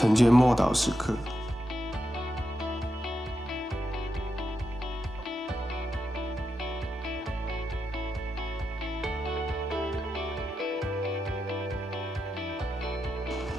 承接默祷时刻。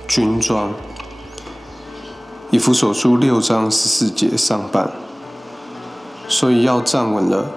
军装，以弗所书六章十四节上半，所以要站稳了，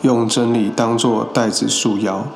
用真理当作带子束腰。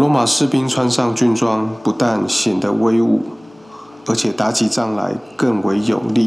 罗马士兵穿上军装，不但显得威武，而且打起仗来更为有力。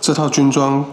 这套军装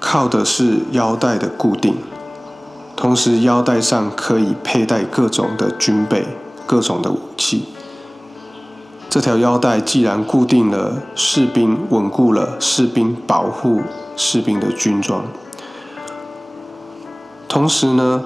靠的是腰带的固定，同时腰带上可以佩戴各种的军备。各种的武器，这条腰带既然固定了士兵，稳固了士兵，保护士兵的军装。同时呢，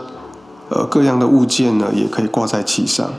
呃，各样的物件呢也可以挂在其上。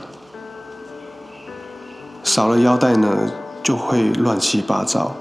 少了腰带呢，就会乱七八糟，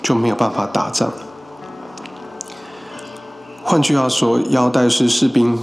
就没有办法打仗。换句话说，腰带是士兵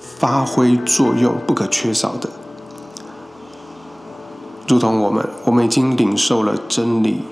发挥作用不可缺少的。如同我们，我们已经领受了真理，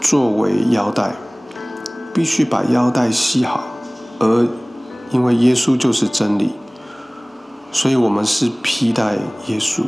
作为腰带，必须把腰带系好。而因为耶稣就是真理，所以我们是披戴耶稣。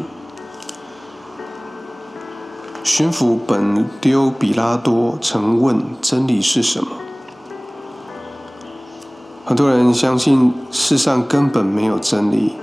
巡抚本丢比拉多曾问：真理是什么？很多人相信世上根本没有真理。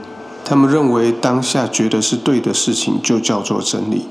他们认为当下觉得是对的事情就叫做真理，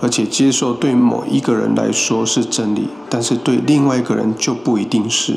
而且接受对某一个人来说是真理，但是对另外一个人就不一定是，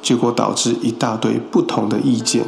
结果导致一大堆不同的意见，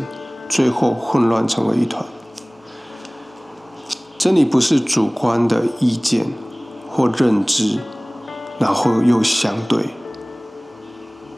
最后混乱成为一团。真理不是主观的意见或认知，然后又相对，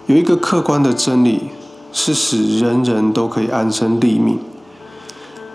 有一个客观的真理是使人人都可以安身立命。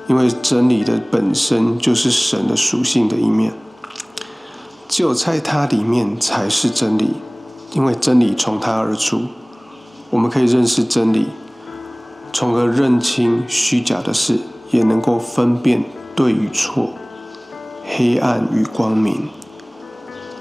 因为真理的本身就是神的属性的一面，只有在它里面才是真理，因为真理从它而出。我们可以认识真理，从而认清虚假的事，也能够分辨对与错、黑暗与光明、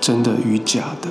真的与假的。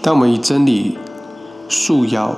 当我们以真理束腰，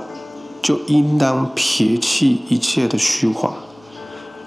就应当撇弃一切的虚谎。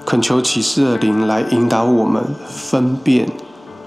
恳求启示的灵来引导我们分辨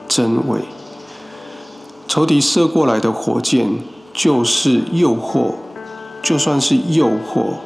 真伪。仇敌射过来的火箭就是诱惑，就算是诱惑，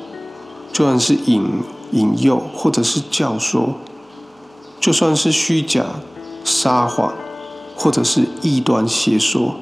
就算是引引诱，或者是教唆，就算是虚假撒谎，或者是异端邪说，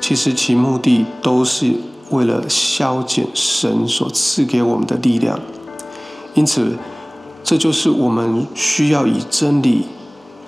其实其目的都是为了消减神所赐给我们的力量。因此。这就是我们需要以真理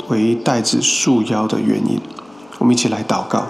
为带子束腰的原因。我们一起来祷告。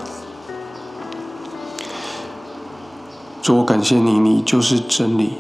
主，我感谢你，你就是真理，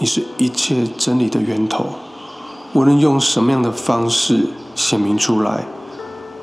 你是一切真理的源头。无论用什么样的方式显明出来，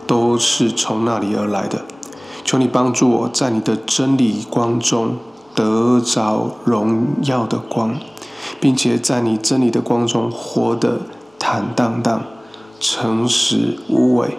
都是从那里而来的。求你帮助我在你的真理光中得着荣耀的光。并且在你真理的光中活得坦荡荡、诚实无伪，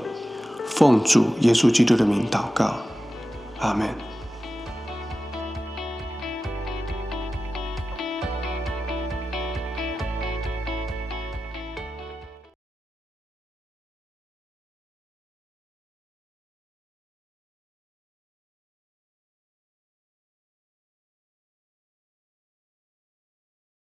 奉主耶稣基督的名祷告，阿门。